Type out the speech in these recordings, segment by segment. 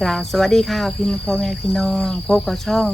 กราบสวัสดีค่ะพี่พ่อแม่พี่น้องพบกับช่อง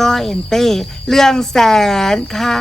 ก้อเอ็นเต้เรื่องแสนค่ะ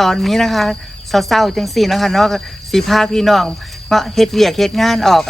ตอนนี้นะคะเศร้าๆจังสี่นะคะเนาะสีผ้าพี่น้องมาเฮ็ดเวียกเฮ็ดงานออก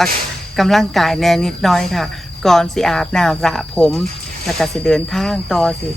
กำลังกายแน่นิดน้อยค่ะ ก่อนสิอาบน้ำสระผมแล้วก็สิเดินทางต่อสิ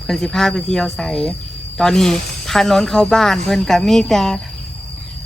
เพิ่นสิพาไปเที่ยวใส่ตอนนี้ถนนเข้าบ้านเพิ่นก็มีแต่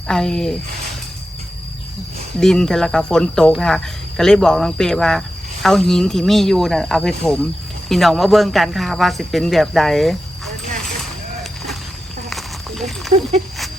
ไอดินแต่ลกับฝนตกค่ะ ก็เลยบอกน้องเปว่า เอาหินที่มีอยู่น่ะเอาไปถมพี่น้องมาเบิ่งกันค่ะว่าสิเป็นแบบใด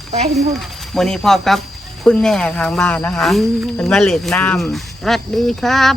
ไปนู่นวันนี้พร้อมกับคุณแม่ทางบ้านนะคะอืมเป็นมาเล็ดน้สวัสดีครับ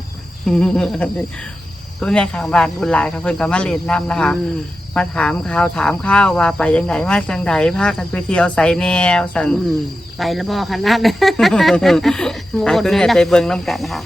ำคุณแม่ทางบ้านบุญหลายค่ะเพิ่นก็มาเล็ดน้ำนะคะอืมมาถามข่าวถามข้าวว่าไปยังไงมาจังไดพากันไปเที่ยวไสแนวสันอืมไปแล้วบ่ขนาดนั้นโมให้ดคุณเลยแม่นะไปเบิ่งน้ำกันค่ะ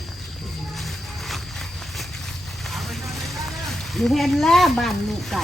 อยู่เห็นแล้วบ้านลูกไก่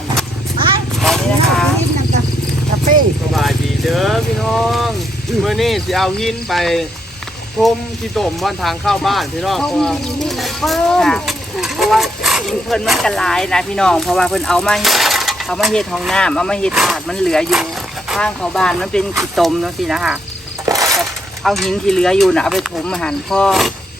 ไปตอนนี้นะคะ กินน้ำกับกาแฟสบายดีเด้อพี่น้องเมื่อนี้สิเอาหินไปทมที่ต้มบนทางเข้าบ้านพี่น้องเขาเพราะว่ามีนี่นะเปิ้ลค่ะเพราะว่าหินเพิ่นมันกันหลายนะพี่น้อง เพราะว่าเพิ่นเอามาเฮ็ดเอามาเฮ็ดห้องน้ำเอามาเฮ็ดถาดมันเหลืออยู่ข้างเขาบ้านมันเป็นขี้ตมจังซี่นะคะก็เอาหินที่เหลืออยู่น่ะเอาไปถมอาหารพ่อ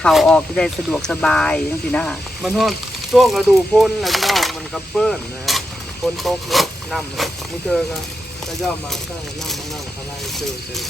เขาออกจะได้สะดวกสบายจังซี่นะคะมันทอด ช่วงกระดูพ่นนะพี่น้องมันกระเปิ้นนะฮะพ่นตกเลยน้ำมึงเจอกันก็ย่อมมาตั้งน้ำมาน้ำอะไรเจอเจอ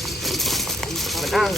มันอ้าง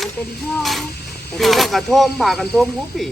มันเป็นห้องปีนั้นกระทมผ่ากันทอมกูปี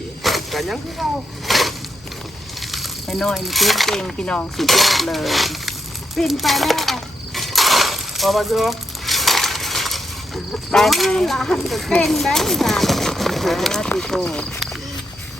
กันยังคือเราแม่น้อยนี่เก่งพี่น้องสุดยอดเลยปินไปแล้วพอมาเจอได้ไหมร้านก็เป็นได้ร้านอ่าพี่โต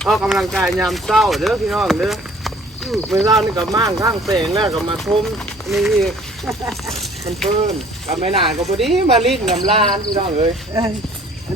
ออกกำลังกายยามเช้าเด้อพี่น้องเด้ออืมเมื่อเช้านี่ก็มั่างข้างแสงแล้วก็มาทมนี่อีกมันเพิ่นก็ไม่นานก็พอดีมาลิ้นน้ำลานพี่น้องเอ้ยเออ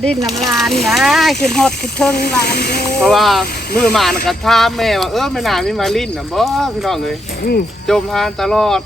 ดิ้นน้ำลานนะขึ้นฮอดขึ้นเทิงลานอยู่เพราะว่ามือหมานกับท่ามแม่ว่าเออไม่นานมีมาลิ้นนะบ่พี่น้องเอ้ยอืมจมหานตลอด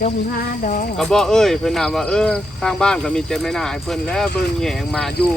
จงห้าดอกก็บ่เอ้ยเพิ่นน่ะว่าเออทางบ้านก็มีแต่ไม่นานให้เพิ่นแล้วเบิ่งแหงมาอยู่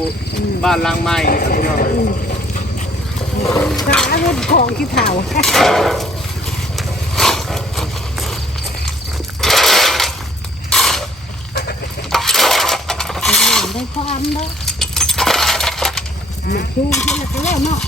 บ้านหลังใหม่นี่ครับพี่น้องเอ้ย หารุ่นของที่เถาได้ความเนาะชูที่ละก็แล้วเนาะ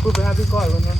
พูดไปหาพี่ก้อยก่อนเนาะ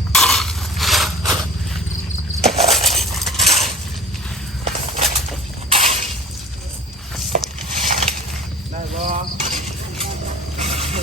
ได้บ่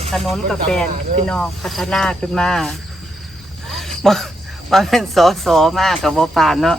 ถ นนกับแบนพี่น้องพัฒนาขึ้นมาบ่บ่เป็นสอสอมากกับบ่ปานเนาะ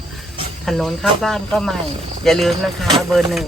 ถนนเข้าบ้านก็ใหม่ อย่าลืมนะคะเบอร์หนึ่ง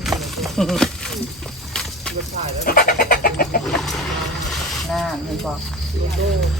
น่าไม่บอก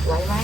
ไว้ไหม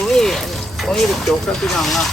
อุ้ยอุ้ยจกแล้วพี่น้องเนาะ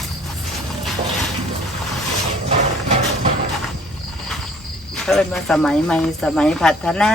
เพิ่นมาสมัยใหม่สมัยพัฒนา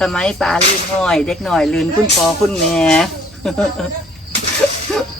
สมัยปลาลื่นห้อย เด็กหน่อยลื่นคุณปอคุณแม่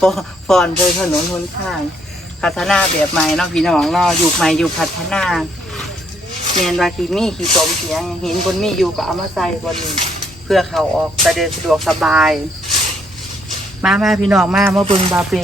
ฟอฟอนเคยถนนหนทาง พัฒนาแบบใหม่เนาะพี่น้องเนาะอยู่ใหม่อยู่พัฒนาเมียนว่าขีมีขีสมเสียงเห็นบนมีอยู่ก็เอามาใส่บนเพื่อเขาออกแต่เดินสะดวกสบาย มามาพี่น้องมามาเบิ่งบาเป้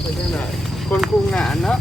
ไปจังได๋คนคุมงานเนาะ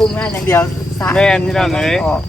คุมงานอย่างเดียวสะแม่นพี่น้องเอ้ยออก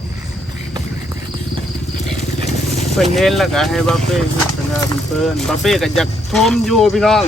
เพิ่นเห็นแล้วก็ให้บาเป้เฮ็ดเป็นว่าเป็นเพิ่นบาเป้ก็อยากทมอยู่พี่น้อง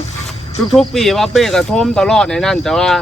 ทุกๆปีบาเป้ก็ทมตลอดในนั้นแต่ว่า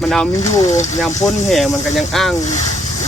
มันเอาไม่อยู่ยามพ่นแหงมันก็ยังอ้าง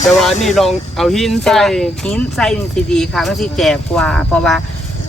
แต่ว่านี่ลองเอาหินใส่ใส่หินใส่นี่สิดีค่ะมันสิแจกกว่า เพราะว่า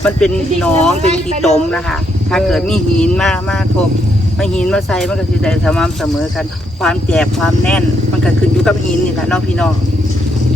มันเป็นหน้องเป็นขี้ตมนะคะ ถ้าเกิดมีหินมามาทบมาหินมาใส่มันก็สิได้สม่ำเสมอกัน ความแจกความแน่น มันก็ขึ้นอยู่กับหินนี่แหละเน้องพี่น้อง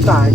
สาย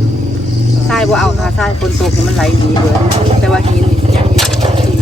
ทรายบ่เอาค่ะทรายฝนตกนี่มันไหลหนีเบิดแต่ว่าหินนี่ยังอยู่ที่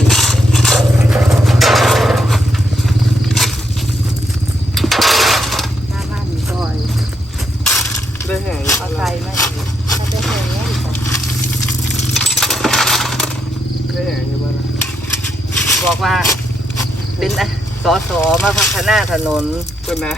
เป็นอะสอสอมาพัฒนาถนนเป็นนะ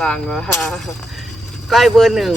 สร้างว่าใกล้เบอร์หนึ่ง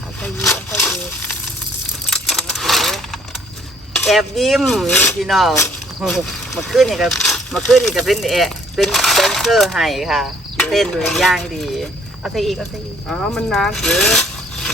เอาไปยีเอาไปยีแอบยิ้มพี่น้องมาขึ้นนี่กับมาขึ้นนี่กับเป็นแอะเป็นแดนเซอร์ให้ค่ะ เต้นเป็นย่างดี เอาใส่อีก เอาใส่อีก อ๋อ มันนานเสือ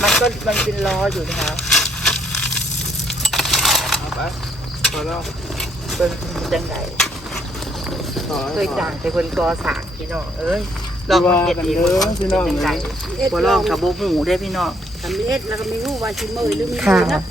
มันก็มันเป็นล้ออยู่นะคะเอาไปพอแล้วเป็นจังไดต่อเคยจ้างแต่คนกอสร้างพี่น้องเอ้ยลองมาเฮ็ดเองว่าเป็นจังไดเอ็ดบ่ลองกับบ่หูได้พี่น้องทำเอ็ดแล้วก็ไม่รู้ว่าชิมือหรือมีค่ะมือนะ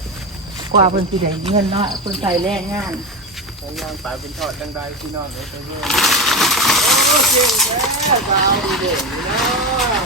กว่าเพิ่นสิได้เงินเนาะเพิ่นใส่แรงงานผมย่างไปเป็นทอดดังใดพี่น้องเลยไปเรื่อยโอ้เก่งแท้สาวดีเด่นนี่เนาะ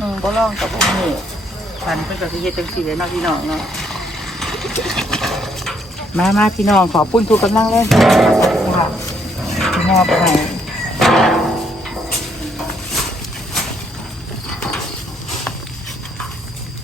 อืมบ่ลองกับบ่หูพันเพิ่นก็สิเฮ็ดจังซี่แหละเนาะพี่น้องเนาะมามาพี่น้องขอบคุณทุกกำลังแรงใจค่ะมอบให้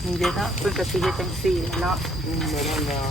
นี่เด้อเนาะเพิ่นก็สิเฮ็ดจังซี่เนาะอืมไม่ต้องแล้ว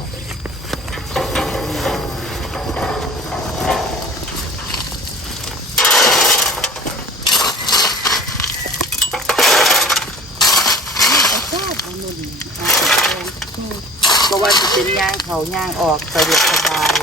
เพราะว่าจะเป็นย่างเขาย่างออกสะดวกสบาย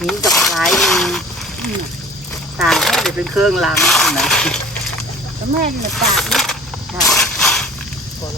นี่กับคล้ายมีต่างแค่เดี๋ยวเป็นเครื่องล้างนะก็แม่เนี่ยปากนี่ค่ะเพราะ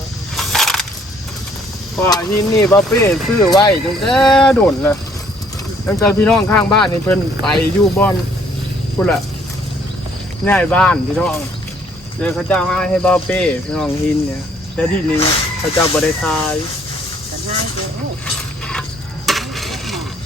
ว่าหินนี่บ๊อบเป้ซื้อไว้ตั้งแต่โดนนะตั้งแต่พี่น้องข้างบ้านนี่เพิ่นไปอยู่บอนพุ่นละง่ายบ้านพี่น้องเดี๋ยเขาจ้าให้ให้บ๊อบเป้พี่น้องหินเนี่ย แต่ที่นี้เขาเจ้าบ่ได้ทายก็ง่ายเดียว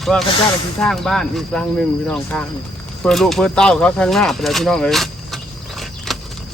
เพราะว่าเขาเจ้าเราที่สร้างบ้านอีกหลังหนึ่งพี่น้องข้างนี่เพื่อลูกเพื่อเต้าเขาข้างหน้าไปแล้วพี่น้องเลย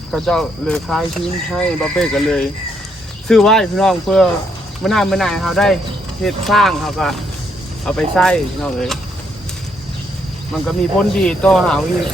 เขาเจ้าเลยคายทิ้งให้บ๊อบเป้กันเลย ซื้อไว้พี่น้องเพื่อมื่อหน้ามื่อไหร่เขาได้เฮ็ดสร้างเขาก็เอาไปใส่พี่น้องเลยมันก็มีผลดีต่อหาอีก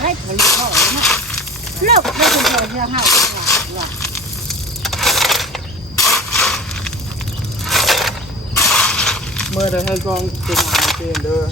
ได้ผลพ่อนะ เลิกได้ผลพ่อเชื่อห้าว่าเมื่อได้ให้กองเป็นหาเป็นเด้อ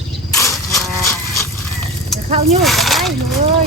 จะเข้ายุ่งก็ได้เลย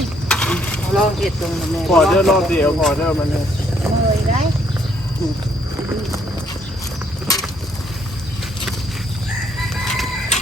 ลองเห็ดตรงนั้นแม่พอเด้อรอบเดียวพอเด้อมันเนี่ยเลยได้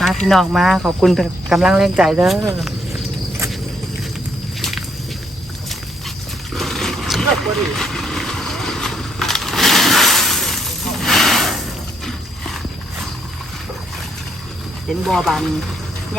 มาพี่น้องมาขอบคุณกำลังแรงใจเด้อ เห็นบัวบัน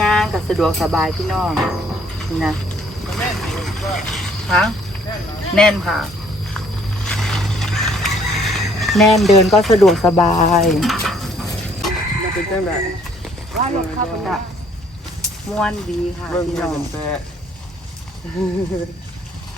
ย่างก็สะดวกสบายพี่น้องนี่นะฮะแน่นค่ะ แน่นเดินก็สะดวกสบายมันเป็นจังไดว่ารถเข้าไปได้ม่วนดีค่ะเบิ่งพี่เงิน้องนแต่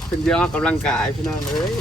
เป็นเยอะออกกำลังกายพี่น้องเอ้ย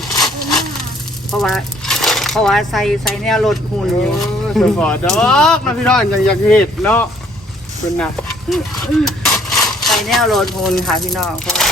เพราะว่า เพราะว่าใส่ใส่แนวรถหุ่นโอ้อยู่ยขอดอกนะพี่น้องอยากอยากเห็ดเนาะเป็นนะใส่แนวรถหุ่นค่ะพี่น้องเพราะว่า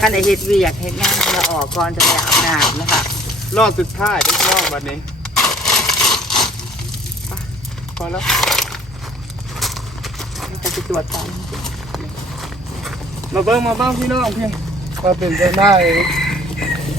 ขันไอเฮ็ดเวียกเฮ็ดงานเราออกก่อนจะไปอาบน้ำนะคะรอบสุดท้ายได้รอบวันนี้อะพอแล้วจะไปตรวจตาม มาเบิ้งมาเบิ้งพี่น้องพี่มาเป็นจะได้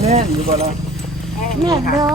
แน่นอยู่บ่ล่ะแม่เด้อ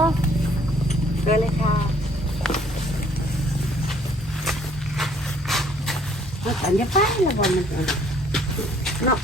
เดินเลยค่ะมันสันจะไปแล้วบ่มันเนาะ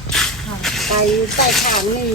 ไปใต้ทางนี่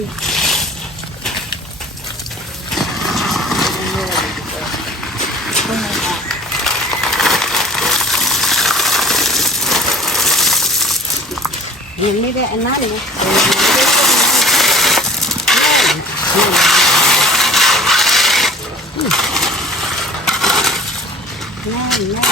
ยังไม่ได้อันนั้นนะแน่แน่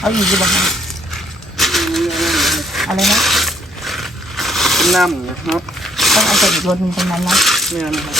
เอาอยู่ที่บ้านอะไรนะน้ำนะครับต้องเอาใส่อีกรถหนึงตรงนั้นนะเนี่ยนะครับ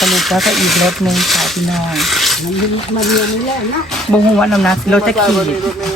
สรุปแล้วก็อีกรถหนึงค่ะพี่น้องมันมีมันมีนี่แหละเนาะบ่ฮู้ว่าน้ำหนักรถจะขีดรถนึง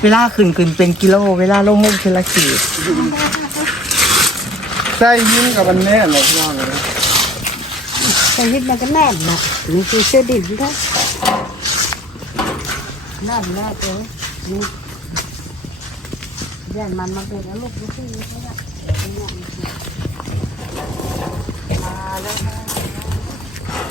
เนาะเวลาขึ้นขึ้นเป็นกิโล เวลาลงลงคือละขีดใส่ยิ้มกับมันแน่เลยพี่น้องเลยแต่ยึดมันก็แน่นนะนี่คือเสื้อดินก็แน่นแน่เลยนี่เดี๋ยวมันมาเป็นแล้วลูกลูกที่นี่เขาละ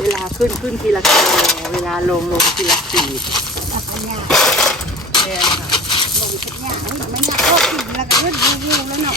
เวลาขึ้นขึ้นทีละกิโลเวลาลงลงทีละขีดตัดปัญญาแม่นค่ะลงปัญญาอุ้ยไม่ยากโอ้ยแล้วก็ยึดยูๆแล้วเนาะ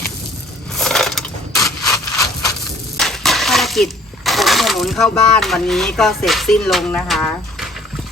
ภารกิจขนถนนเข้าบ้านวันนี้ก็เสร็จสิ้นลงนะคะ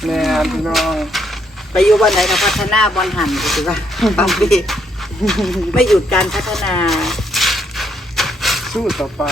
แม่พี่น้องไปอยู่วันไหนก็พัฒนาบอลหันก็ถือว่าบางปีไม่หยุดการพัฒนาสู้ต่อไป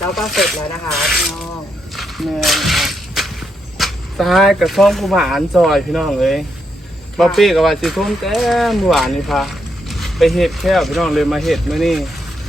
แล้วก็เสร็จแล้วนะคะพี่น้องแม่ครับตายกับซ่องกูหมานซอยพี่น้องเลยบาเป้กับว่าสิทุ่มแต่เมื่อวานนี่พาไปเฮ็ดแค่พี่น้องเลยมาเฮ็ดมื้อนี้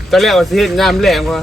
ตอนแรกว่าสิเฮ็ดยามแรงว่า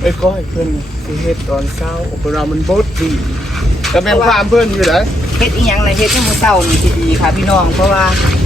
ไอ้ยก้อยเพิ่นสิเฮ็ดตอนเช้าโอ้โหเรามันบดดีก็แม่นความเพิ่นอยู่ได้เฮ็ดอีหยังในเฮ็ดที่มือเต้านี่สิดีค่ะพี่น้อง เพราะว่า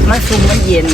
มันซุ่มมันเย็น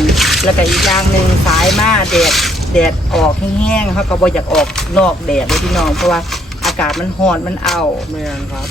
แล้วก็อีกอย่างหนึ่งสายมาแดด แดดออกแห้งๆเขาก็บ่อยากออกนอกแดดเลยพี่น้อง เพราะว่าอากาศมันร้อนมันเอาแม่นครับ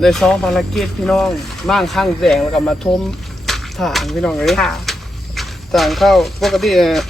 ในซองภารกิจพี่น้องมั่งข้างแสงแล้วก็มาทมถางพี่น้องเลยค่ะถางเข้าปกติเนี่ย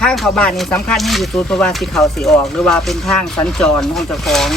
ทางเข้าบ้านนี่สำคัญที่สุดเพราะว่าสิเข้าสิออก หรือว่าเป็นทางสัญจรของเจ้าของ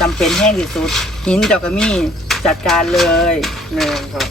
จำเป็นแห้งที่สุด หินเจ้าก็มีจัดการเลยแม่นครับ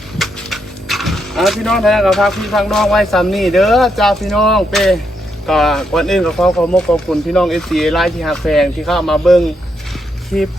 อ่าพี่น้องแท้กับพักพี่พักน้องไว้ซ้ำนี่เด้อจ้าพี่น้องเป้ ก็ก่อนอื่นก็ขอขอบมกขอบคุณพี่น้องเอซีไลน์ที่หักแพงที่เข้ามาเบิ้งคลิป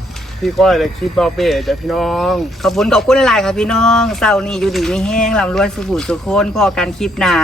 พี่ก้อยและคลิปเบาเป้จ้ะพี่น้อง ขอบคุณขอบคุณหลายๆค่ะพี่น้องเศร้านี่อยู่ดีมีแห้งลำรวยสุขุสุขคนพอกันคลิปหนา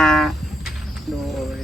โดย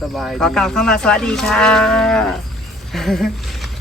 สบายดีขอกล่าวเข้ามาสวัสดีค่ะ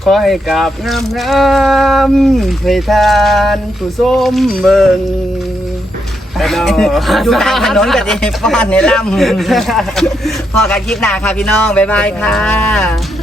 ขอให้กราบงามงามๆให้ทานผู้ส้มเบิ่งแต่น้ อยู่กลางถนนกับเจป้อนในล่ำพอกันคลิปหนาค่ะพี่น้อง บ๊ายบายค่ะ